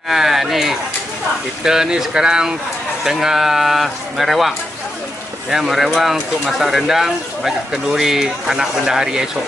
Nah, ni kita ni sekarang tengah merewang. Ya, merewang untuk masak rendang bagi kenduri anak bendahari esok.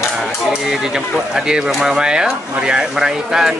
Uh, jadi dijemput hadir beramai-ramai ya, meraihkan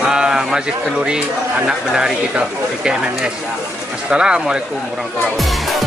uh, majlis kenduri anak bendahari kita di KMNS. Assalamualaikum warahmatullahi wabarakatuh.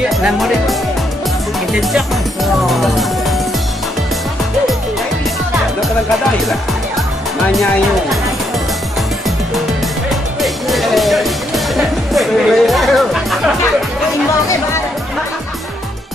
Nan mo rin. Kitensyak. Ano ka lang kadahi lah? Manyayo.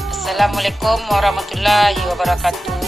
Assalamualaikum warahmatullahi wabarakatuh.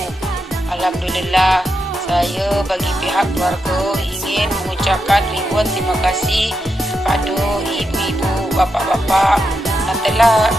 Alhamdulillah, saya bagi pihak keluarga ingin mengucapkan ribuan terima kasih kepada ibu-ibu, bapa-bapa yang telah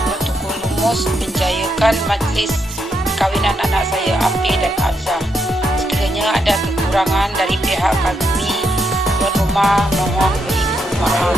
lumus menjayakan majlis kawinan anak saya Api dan Abzah. Sekiranya ada kekurangan dari pihak kami, tuan rumah mohon beribu maaf.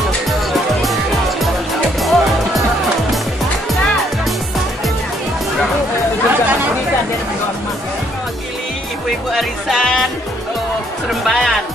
Mewakili ibu-ibu arisan oh, Seremban.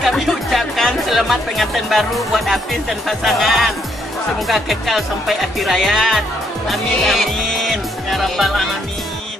Kami ucapkan selamat pengantin baru buat Apis dan pasangan. Semoga kekal sampai akhir hayat. Amin amin. Ya rabbal alamin.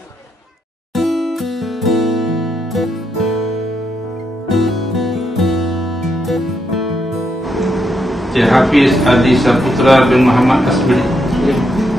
Cik Hafiz Adi Saputra bin Muhammad Asbri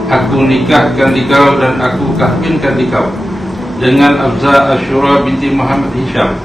Aku nikahkan dikau dan aku kahwinkan dikau Dengan Abza Ashura binti Muhammad Hisham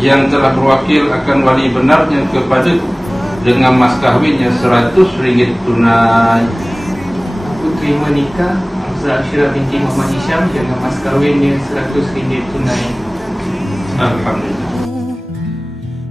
Yang telah berwakil akan wali benarnya kepadaku Dengan mas kahwinnya seratus ringgit tunai. Aku terima nikah Abza Ashira binti Muhammad Hisham dengan mas kahwinnya 100 ringgit tunai. Alhamdulillah.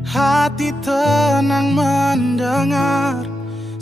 Hati tenang mendengar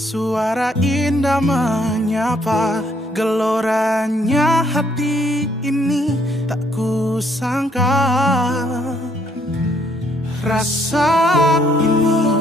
Suara indah menyapa. Geloranya hati ini tak kusangka. Rasa ini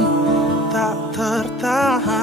tak tertahan.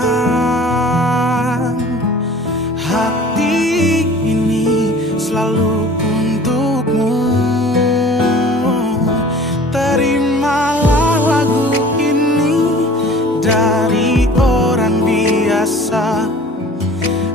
Hati ini selalu untukmu. Terimalah lagu ini dari orang biasa.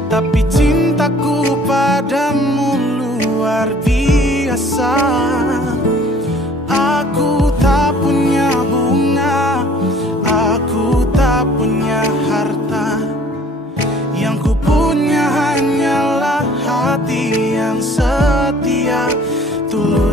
Tapi cintaku padamu luar biasa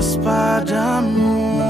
Tulus padamu.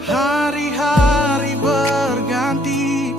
Hari-hari berganti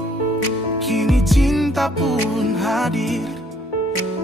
Kini cinta pun hadir.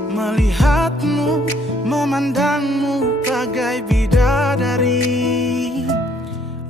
Melihatmu, memandangmu bagai bidadari.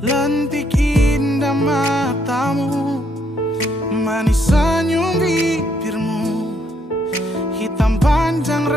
Lentik indah matamu Manis panjang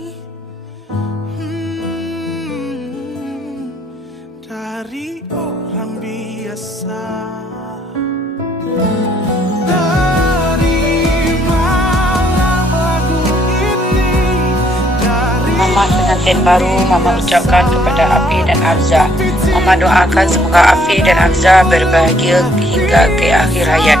pengantin baru Mama ucapkan kepada Afi dan Afza. Mama doakan semoga Afi dan Afza berbahagia hingga ke akhir hayat.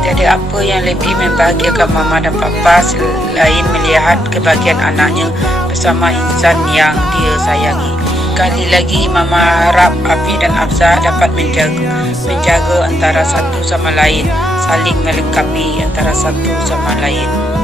Tiada apa yang lebih membahagiakan Mama dan Papa selain melihat kebahagiaan anaknya bersama insan yang dia sayangi. Kali lagi Mama harap Afi dan Afza dapat menjaga, menjaga antara satu sama lain, saling melengkapi antara satu sama lain.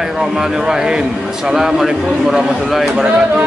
Bismillahirrahmanirrahim. Assalamualaikum warahmatullahi wabarakatuh.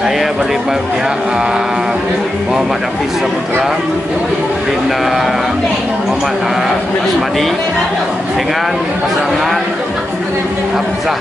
Saya daripada pihak uh, Muhammad Hafiz Saputra bin uh, Muhammad uh, Asmadi dengan pasangan Hamzah.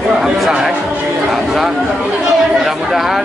Hamzah eh. Hamzah. Mudah-mudahan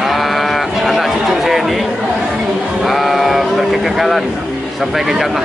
uh, anak cucu saya ini uh, berkekekalan sampai ke jannah.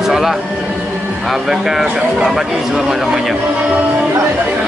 InsyaAllah mereka abadi selama-lamanya.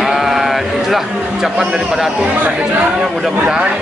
Uh, itulah ucapan daripada Atuk dan mudah-mudahan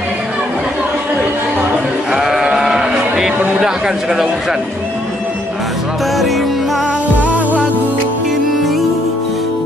uh, dipermudahkan segala urusan. Uh. Terimalah lagu ini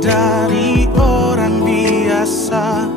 dari orang biasa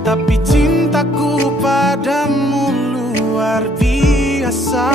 Tapi cintaku padamu luar biasa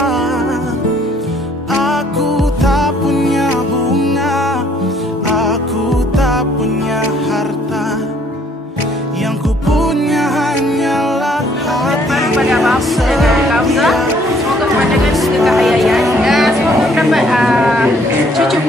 uh, cucu,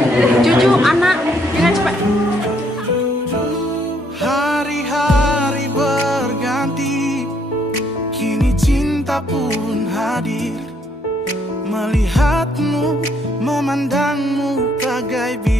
cucu anak dengan cepat. Hari-hari berganti Kini cinta pun hadir Melihatmu, memandangmu bagai bidadari